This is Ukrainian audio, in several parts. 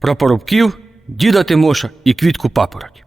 Про поробків, діда Тимоша і квітку папороть.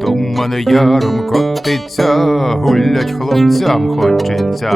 Туман яром котиться, гулять хлопцям хочеться.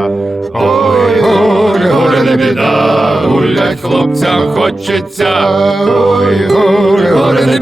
Ой, горе, горе, не біда, гулять хлопцям хочеться. Ой,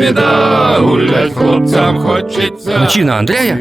біда, гулять хлопцям хочеться. Вночі на Андрея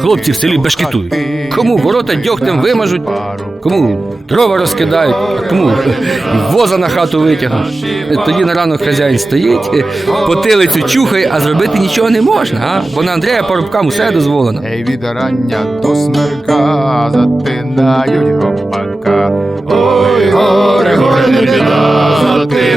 хлопці в селі бешкетують. Кому ворота дьогтем вимажуть, кому дрова розкидають, а кому воза на хату витягнуть. Тоді на ранок хазяїн стоїть, потилицю чухає, а зробити нічого не можна, а? бо на Андрея поробкам усе дозволено. Ей від рання до смерка затинають гопака. Ой, біда,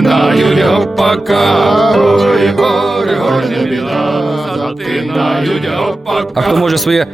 затинають гопака. Ой, горе, горе, біда, затинають гопака. А хто може своє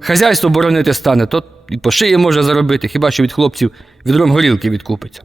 хазяйство боронити стане, то і по шиї може заробити, хіба що від хлопців відром горілки відкупиться.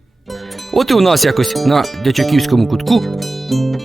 От і у нас якось на дячоківському кутку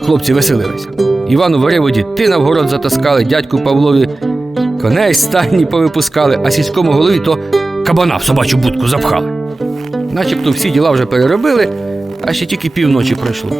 хлопці веселилися. Івану Вариводі тина в город затаскали, дядьку Павлові коней з стайні повипускали, а сільському голові то кабана в собачу будку запхали. Начебто всі діла вже переробили, а ще тільки півночі пройшло.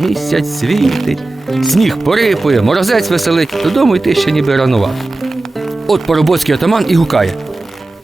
Місяць світить, сніг порипує, морозець веселить, додому йти ще ніби ранувато. От поробоцький атаман і гукає.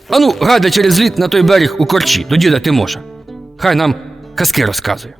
Ану, гайда через літ на той берег у корчі, до діда Тимоша. Хай нам казки розказує.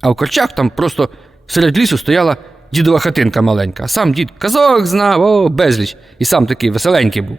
А в корчах там просто серед лісу стояла дідова хатинка маленька, сам дід казок знав, о, безліч, і сам такий веселенький був.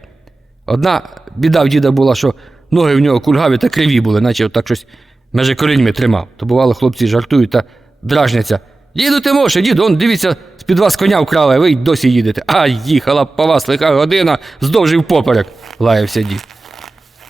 Одна біда в діда була, що ноги в нього кульгаві та криві були, наче так щось меже коліньми тримав. То бувало, хлопці жартують та дражняться. Діду Тимоше, діду, он дивіться, з-під вас коня вкрали, а ви й досі їдете. А їхала по вас лиха година, здовж і впоперек, лаявся дід.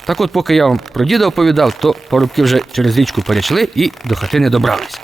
Так от, поки я вам про діда оповідав, то порубки вже через річку перейшли і до хатини добрались.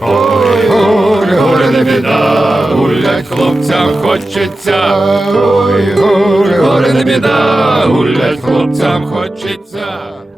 Ой, горе, горе, не біда, гулять хлопцям хочеться. Ой, горе, горе, не біда, гулять хлопцям хочеться.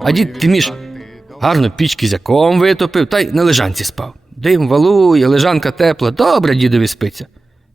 А дід Тиміш гарно піч кізяком витопив та й на лежанці спав. Дим валує, лежанка тепла, добре дідові спиться.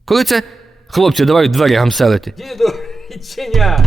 Коли це хлопці давай в двері гамселити. Діду, відчиняй!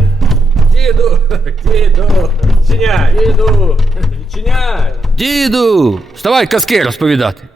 Діду, діду, відчиняй! Діду, відчиняй! Діду, вставай казки розповідати.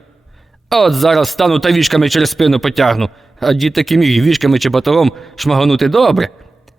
От зараз стану та вішками через спину потягну, а дід таки міг вішками чи батогом шмаганути добре.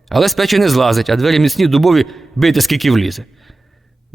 Але з печі не злазить, а двері міцні дубові бити скільки влізе.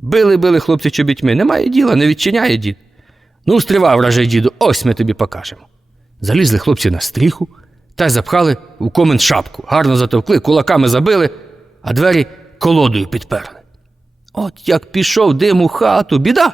Били, били хлопці чобітьми, немає діла, не відчиняє дід. Ну, стривай, вражий діду, ось ми тобі покажемо. Залізли хлопці на стріху та й запхали у комен шапку, гарно затовкли, кулаками забили, а двері колодою підперли. От як пішов дим у хату, біда.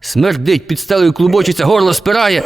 Смердить, під стелею клубочиться, горло спирає.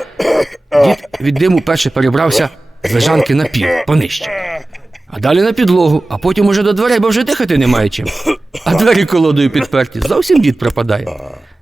Дід від диму перше перебрався з лежанки на пів, понижче. А далі на підлогу, а потім уже до дверей, бо вже дихати немає чим. А двері колодою підперті. Зовсім дід пропадає.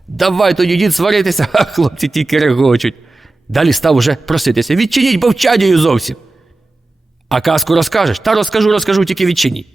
Давай тоді дід сваритися, а хлопці тільки регочуть. Далі став уже проситися. Відчиніть, бо в чадію зовсім. А казку розкажеш? Та розкажу, розкажу, тільки відчиніть.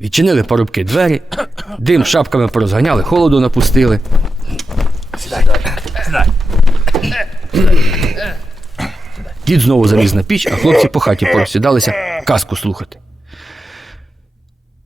Відчинили парубки двері, дим шапками порозганяли, холоду напустили. Дід знову заліз на піч, а хлопці по хаті порозсідалися казку слухати.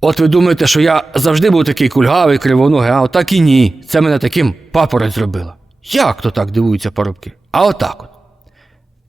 От ви думаєте, що я завжди був такий кульгавий, кривоногий, а отак і ні. Це мене таким папороть зробила. Як то так дивуються парубки? А отак от.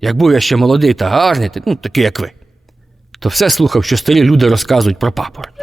Як був я ще молодий та гарний, ну такий, як ви, то все слухав, що старі люди розказують про папороть.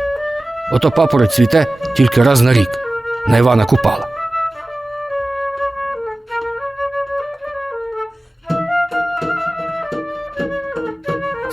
Ото папороть цвіте тільки раз на рік на Івана Купала.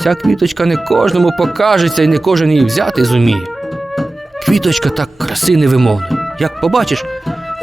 Ця квіточка не кожному покажеться і не кожен її взяти зуміє. Квіточка так краси невимовна. Як побачиш,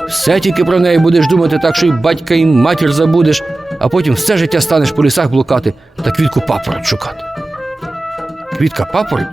все тільки про неї будеш думати так, що і батька, і матір забудеш, а потім все життя станеш по лісах блукати та квітку папороть шукати. Квітка папороть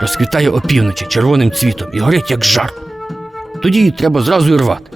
розквітає опівночі червоним цвітом і горить, як жар. Тоді її треба зразу і рвати.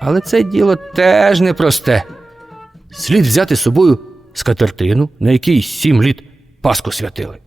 Але це діло теж непросте. Слід взяти з собою скатертину, на якій сім літ паску святили,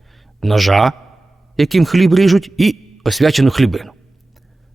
ножа, яким хліб ріжуть, і освячену хлібину.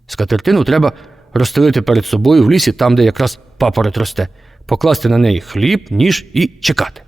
Скатертину треба розстелити перед собою в лісі, там, де якраз папороть росте, покласти на неї хліб, ніж і чекати.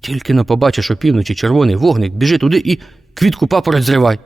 Тільки но побачиш опівночі червоний вогник, біжи туди і квітку папороть зривай.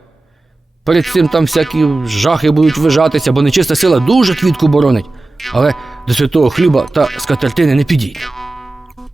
Перед цим там всякі жахи будуть вижатися, бо нечиста сила дуже квітку боронить, але до святого хліба та скатертини не підійде.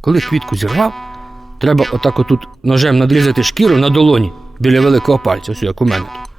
Коли квітку зірвав, треба отак отут ножем надрізати шкіру на долоні біля великого пальця, ось як у мене тут.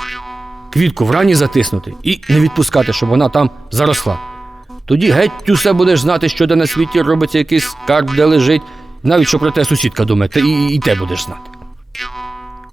Квітку в рані затиснути і не відпускати, щоб вона там заросла. Тоді геть усе будеш знати, що де на світі робиться якийсь скарб, де лежить, навіть що про те сусідка думає, та і, і те будеш знати.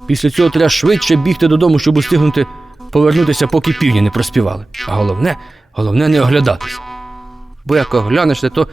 Після цього треба швидше бігти додому, щоб устигнути повернутися, поки півні не проспівали. А головне, головне не оглядатися. Бо як оглянешся, то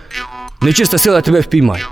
нечиста сила тебе впіймає.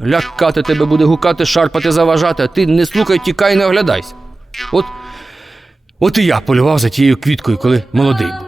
Лякати тебе буде гукати, шарпати, заважати, а ти не слухай, тікай, не оглядайся. От, от і я полював за тією квіткою, коли молодий був.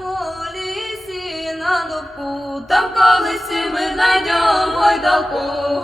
Там колись ми знайдем гойдалку,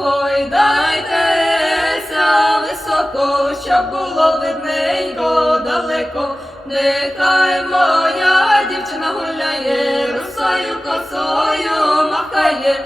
гойдайтеся високо, щоб було видненько далеко. Нехай моя дівчина гуляє, русою косою махає.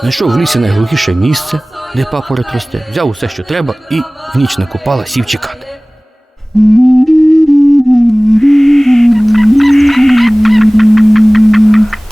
Знайшов в лісі найглухіше місце, де папороть росте, взяв усе, що треба, і в ніч не купала, сів чекати.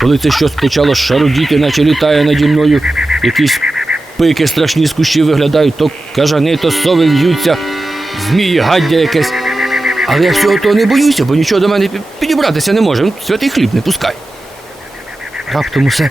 Коли це щось почало шарудіти, наче літає наді мною, якісь пики страшні з кущів виглядають, то кажани, то сови в'ються, змії, гаддя якесь. Але я всього того не боюся, бо нічого до мене підібратися не може. Святий хліб не пускай. Раптом усе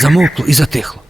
замовкло і затихло.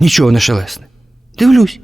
Нічого не шелесне. Дивлюсь.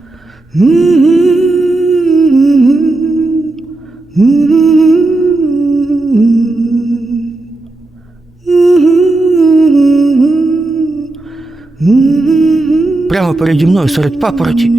Прямо переді мною серед папороті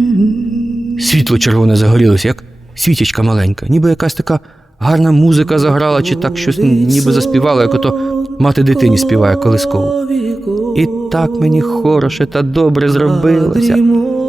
світло червоне загорілося, як свічечка маленька, ніби якась така гарна музика заграла, чи так щось ніби заспівала, як ото мати дитині співає колискову. І так мені хороше та добре зробилося,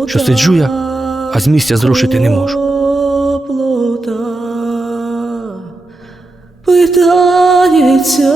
що сиджу я, а з місця зрушити не можу. Питається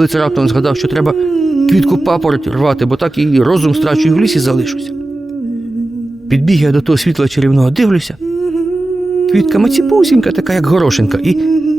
Коли це раптом згадав, що треба квітку папороть рвати, бо так і розум страчу і в лісі залишуся. Підбіг я до того світла чарівного, дивлюся. Квітка маціпусінька, така, як горошинка, і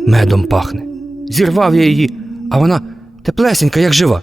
медом пахне. Зірвав я її, а вона теплесенька, як жива.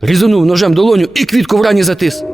Різанув ножем долоню і квітку в рані затис.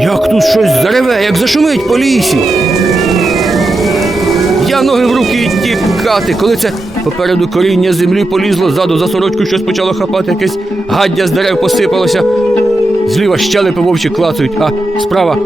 Як тут щось зареве, як зашумить по лісі. Я ноги в руки і тікати, коли це попереду коріння землі полізло, ззаду за сорочку щось почало хапати, якесь гаддя з дерев посипалося. Зліва щелепи вовчі клацають, а справа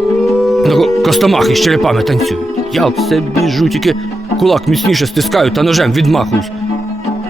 костомахи з черепами танцюють. Я все біжу, тільки кулак міцніше стискаю та ножем відмахуюсь.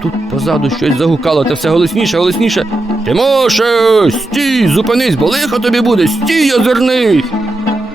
Тут позаду щось загукало, та все голосніше, голосніше. Тимоше, стій, зупинись, бо лихо тобі буде, стій, озирнись.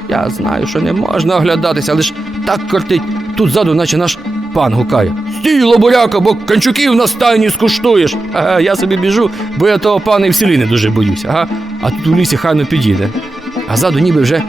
Я знаю, що не можна оглядатися, ж так кортить. Тут ззаду, наче наш пан гукає. Стій, лобуряко, бо канчуків на стайні скуштуєш. Ага, я собі біжу, бо я того пана і в селі не дуже боюся. Ага, а тут у лісі хай не підійде. А ззаду ніби вже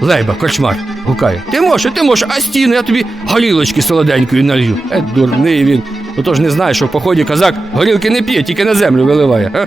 лейба, корчмар, гукає. Ти може, ти може, а стіну я тобі горілочки солоденької налью. Е, дурний він. Отож не знає, що в поході козак горілки не п'є, тільки на землю виливає. Га?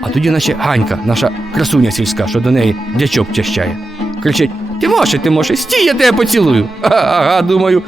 А тоді наче Ганька, наша красуня сільська, що до неї дячок чащає. Кричить: Тимоше, Тимоше, стій, я тебе поцілую. Ага, думаю,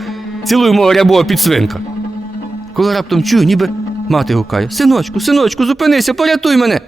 цілуй мого рябого підсвинка. Коли раптом чую, ніби мати гукає: Синочку, синочку, зупинися, порятуй мене.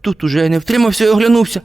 Тут уже я не втримався і оглянувся.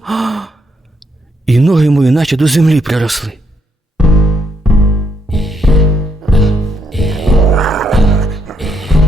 І ноги мої наче до землі приросли.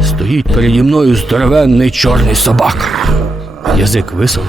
Стоїть переді мною здоровенний чорний собака. Язик високо,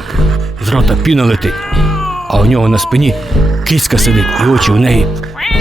з рота піна летить, а у нього на спині киська сидить, і очі у неї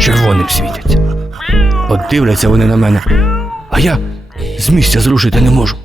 червоним світяться. От дивляться вони на мене, а я з місця зрушити не можу.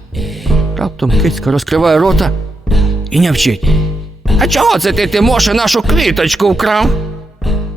Раптом кицька розкриває рота і нявчить. А чого це ти, Тимоше, нашу квіточку вкрав?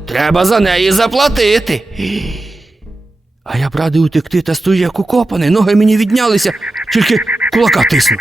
Треба за неї заплатити. А я б радий утекти та стою як укопаний, ноги мені віднялися, тільки кулака тисну.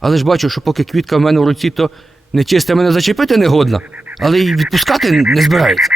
Але ж бачу, що поки квітка в мене в руці, то нечиста мене зачепити не годна, але й відпускати не збирається.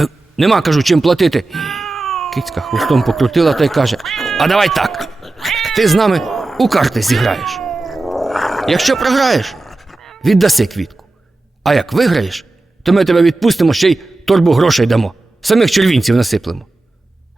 Е, Нема, кажу, чим платити. Кицька хвостом покрутила та й каже: А давай так. Ти з нами у карти зіграєш. Якщо програєш, віддаси квітку. А як виграєш, то ми тебе відпустимо ще й торбу грошей дамо. Самих червінців насиплемо.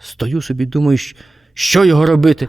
Стою собі, думаю, що його робити.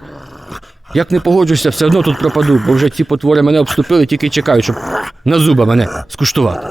Як не погоджуся, все одно тут пропаду, бо вже ці потвори мене обступили, тільки чекають, щоб на зуба мене скуштувати.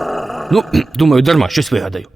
Ну, думаю, дарма, щось вигадаю.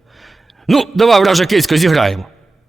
Ну, давай, вража кицько, зіграємо.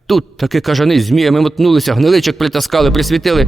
Тут таки кажани зміями мотнулися, гниличок притаскали, присвітили.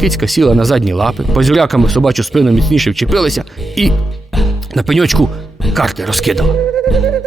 Кицька сіла на задні лапи, позюряками собачу спину міцніше вчепилися і на пеньочку карти розкидала.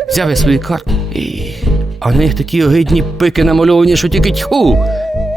Взяв я свої карти, і... а на них такі огидні пики намальовані, що тільки тьху.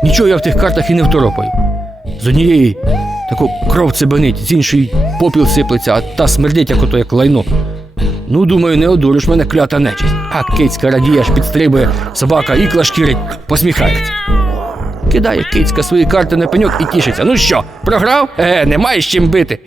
Нічого я в тих картах і не второпаю. З однієї таку кров цибанить, з іншої попіл сиплеться, а та смердить, як ото як лайно. Ну, думаю, не одуриш мене клята нечисть. А кицька радіє, аж підстрибує, собака ікла шкірить, посміхається. Кидає кицька свої карти на пеньок і тішиться. Ну що, програв? Е, немає з чим бити.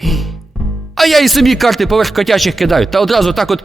А я і собі карти поверх котячих кидаю, та одразу так от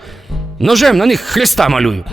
ножем на них хреста малюю.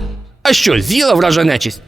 А що, з'їла вража нечисть?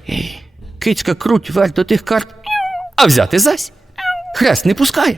Кицька круть вверх до тих карт, а взяти зась. Хрест не пускає.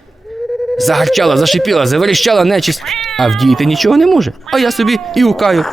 Загарчала, зашипіла, заверещала нечисть, а вдіяти нічого не може. А я собі і укаю.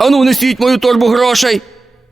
Ану, несіть мою торбу грошей.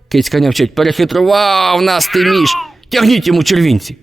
Кицька нявчить, перехитрував нас ти між. Тягніть йому червінці.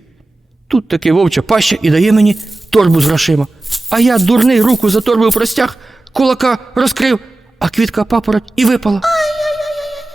Тут таки вовча паща і дає мені торбу з грошима. А я дурний руку за торбою простяг, кулака розкрив, а квітка папороть і випала.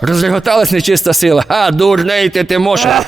Розреготалась нечиста сила. А, дурний ти Тимоша.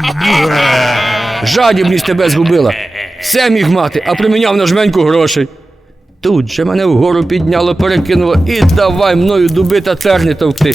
Жадібність тебе згубила. Все міг мати, а приміняв на жменьку грошей. Тут же мене вгору підняло, перекинуло і давай мною дуби та терни товкти.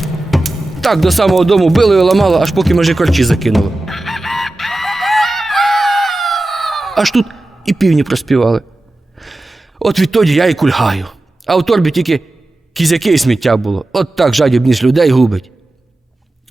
Так до самого дому било і ламало, аж поки межі корчі закинуло. Аж тут і півні проспівали. От відтоді я і кульгаю. А в торбі тільки кізяки і сміття було. От так жадібність людей губить.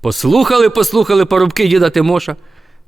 Послухали, послухали парубки діда Тимоша,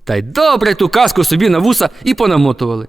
та й добре ту казку собі на вуса і понамотували.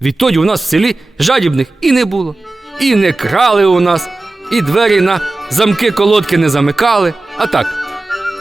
Відтоді у нас в селі жадібних і не було. І не крали у нас, і двері на замки колодки не замикали. А так,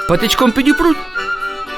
патичком підіпруть,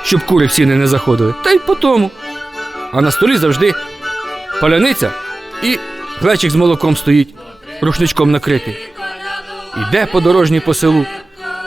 щоб кури всі не, заходили, та й по тому. А на столі завжди паляниця і глечик з молоком стоїть, рушничком накритий. Іде подорожній по селу,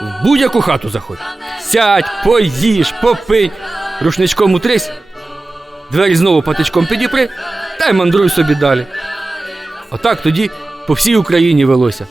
в будь-яку хату заходь. Сядь, поїж, попий, рушничком утрись, двері знову патичком підіпри, та й мандруй собі далі. Отак тоді по всій Україні велося,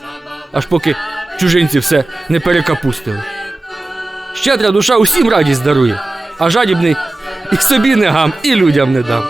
аж поки чужинці все не перекапустили. Щедра душа усім радість дарує, а жадібний і собі не гам, і людям не дам.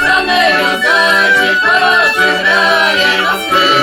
За нею зайчик хороший грає на.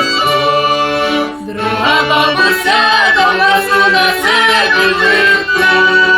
Друга бабуся до масу на себе витку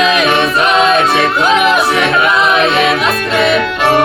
нею зайчик хороше грає на скрипку,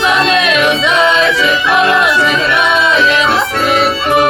за нею зайчик хороше грає на скрипку,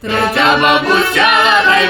третя бабуся хай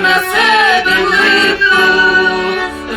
на себе білитку,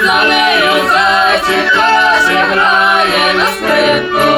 за нею зайчик хороше грає на скрипку.